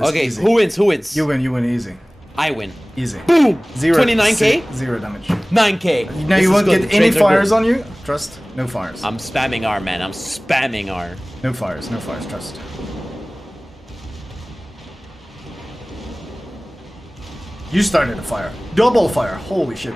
It's Okay, easy. who wins? Who wins? You win, you win easy. I win. Easy. Boom! Zero. 29k? Zero damage. 9k. Now This you won't get any fires on you. Trust. No fires. I'm spamming R, man. I'm spamming R. No fires. No fires. Trust. You started a fire. Double fire. Holy shit.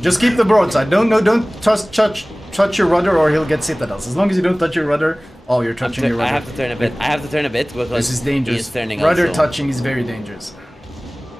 Just keep the broadside. Don't no. Don't touch touch touch your rudder or he'll get citadels. As long as you don't touch your rudder. Oh, you're touching your I rudder. have to turn a bit. I have to turn a bit because This is dangerous. He's turning rudder also. touching is very dangerous.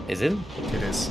Is it? It is.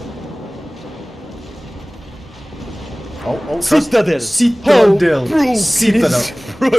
Oh, oh, Citadel. Citadel. Oh, broken Citadel.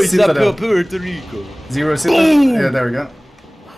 Citadel. Puerto Rico? Zero citadel. Yeah, there we go.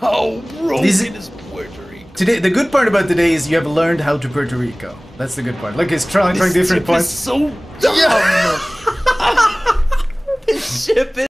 How broken This- is Puerto Rico? Today, the good part about today is you have learned how to Puerto Rico. That's the good part. Look, it's trying, trying different is points. so dumb. this ship is